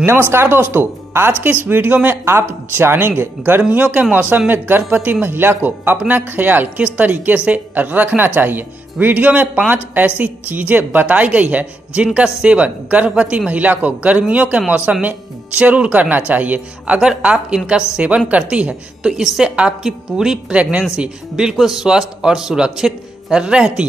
नमस्कार दोस्तों, आज के इस वीडियो में आप जानेंगे गर्मियों के मौसम में गर्भवती महिला को अपना ख्याल किस तरीके से रखना चाहिए। वीडियो में पाँच ऐसी चीज़ें बताई गई है जिनका सेवन गर्भवती महिला को गर्मियों के मौसम में ज़रूर करना चाहिए। अगर आप इनका सेवन करती है तो इससे आपकी पूरी प्रेगनेंसी बिल्कुल स्वस्थ और सुरक्षित रहती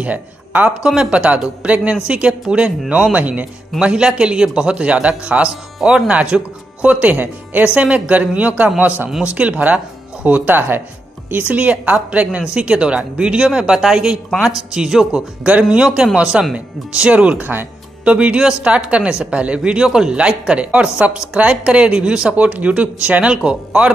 है। आपको मैं बता दूँ प्रेगनेंसी के पूरे नौ महीने महिला के लिए बहुत ज़्यादा खास और नाजुक होते हैं। ऐसे में गर्मियों का मौसम मुश्किल भरा होता है। इसलिए आप प्रेगनेंसी के दौरान वीडियो में बताई गई पाँच चीज़ों को गर्मियों के मौसम में ज़रूर खाएँ। तो वीडियो स्टार्ट करने से पहले वीडियो को लाइक करें और सब्सक्राइब करें रिव्यू सपोर्ट यूट्यूब चैनल को और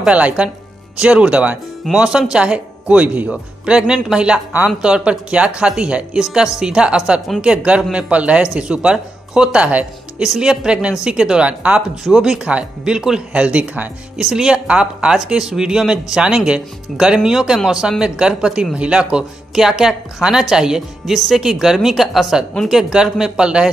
बेल आइकन ज़रूर दबाएँ। मौसम चाहे कोई भी हो। प्रेग्नेंट महिला आमतौर पर क्या खाती है? इसका सीधा असर उनके गर्भ में पल रहे शिशु पर होता है। इसलिए प्रेगनेंसी के दौरान आप जो भी खाएँ, बिल्कुल हेल्दी खाएँ। इसलिए आप आज के इस वीडियो में जानेंगे गर्मियों के मौसम में गर्भवती महिला को क्या क्या खाना चाहिए, जिससे कि गर्मी का असर उनके गर्भ में पल रहे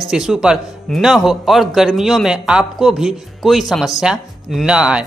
शिशु पर न हो और गर्मियों में आपको भी कोई समस्या न आए।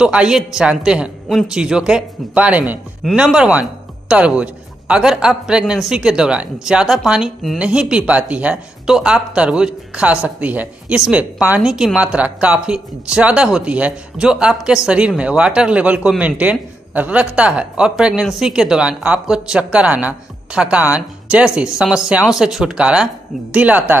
तो आइए जानते हैं उन चीज़ों के बारे में। नंबर वन तरबूज। अगर आप प्रेगनेंसी के दौरान ज़्यादा पानी नहीं पी पाती है तो आप तरबूज खा सकती है। इसमें पानी की मात्रा काफ़ी ज़्यादा होती है, जो आपके शरीर में वाटर लेवल को मेंटेन रखता है। और प्रेगनेंसी के दौरान आपको चक्कर आना, थकान जैसी समस्याओं से छुटकारा दिलाता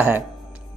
है।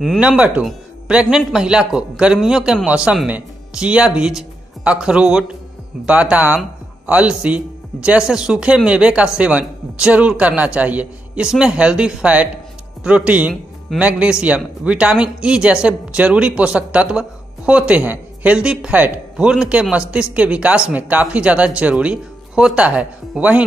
नंबर टू प्रेग्नेंट महिला को गर्मियों के मौसम में चिया बीज अखरोट, बादाम, अलसी जैसे सूखे मेवे का सेवन ज़रूर करना चाहिए। इसमें healthy fat protein magnesium vitamin E जैसे ज़रूरी पोषक तत्व होते हैं। हेल्दी फैट भूर्ण के मस्तिष्क के विकास में काफ़ी ज़्यादा ज़रूरी होता है। वहीं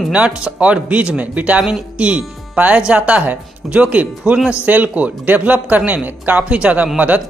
नट्स और बीज में विटामिन ई पाया जाता है, जो कि भूर्ण सेल को डेवलप करने में काफ़ी ज़्यादा मदद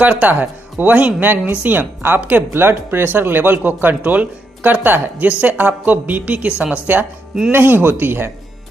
करता है। वहीं मैग्नीशियम आपके ब्लड प्रेशर लेवल को कंट्रोल करता है, जिससे आपको बीपी की समस्या नहीं होती है।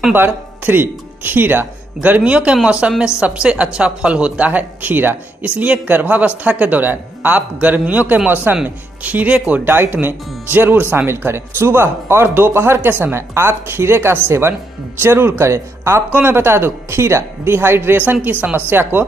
नंबर थ्री, खीरा। गर्मियों के मौसम में सबसे अच्छा फल होता है खीरा। इसलिए गर्भावस्था के दौरान आप गर्मियों के मौसम में खीरे को डाइट में ज़रूर शामिल करें। सुबह और दोपहर के समय आप खीरे का सेवन ज़रूर करें। आपको मैं बता दूँ, खीरा डिहाइड्रेशन की समस्या को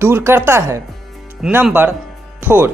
दूर करता है। नंबर फोर,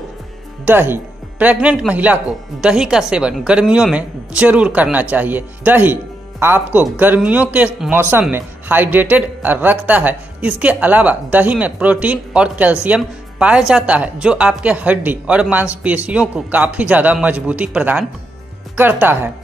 दही। प्रेग्नेंट महिला को दही का सेवन गर्मियों में ज़रूर करना चाहिए। दही आपको गर्मियों के मौसम में हाइड्रेटेड रखता है। इसके अलावा दही में प्रोटीन और कैल्शियम पाया जाता है, जो आपके हड्डी और मांसपेशियों को काफ़ी ज़्यादा मजबूती प्रदान करता है।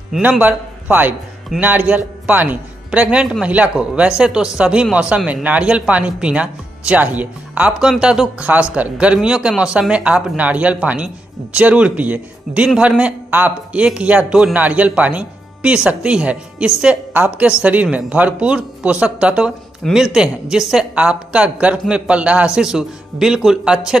नंबर फाइव, नारियल पानी। प्रेग्नेंट महिला को वैसे तो सभी मौसम में नारियल पानी पीना चाहिए। आपको मैं बता दूँ, खासकर गर्मियों के मौसम में आप नारियल पानी ज़रूर पिए। दिन भर में आप एक या दो नारियल पानी पी सकती है। इससे आपके शरीर में भरपूर पोषक तत्व मिलते हैं, जिससे आपका गर्भ में पल रहा शिशु बिल्कुल अच्छे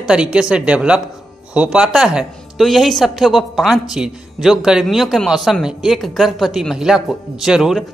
तरीके से डेवलप हो पाता है। तो यही सब थे वो पाँच चीज़ जो गर्मियों के मौसम में एक गर्भवती महिला को ज़रूर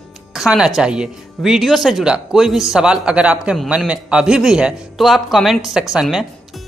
खाना चाहिए। वीडियो से जुड़ा कोई भी सवाल अगर आपके मन में अभी भी है तो आप कमेंट सेक्शन में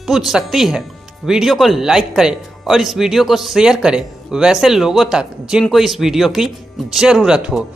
पूछ सकती है। वीडियो को लाइक करें और इस वीडियो को शेयर करें, वैसे लोगों तक जिनको इस वीडियो की ज़रूरत हो।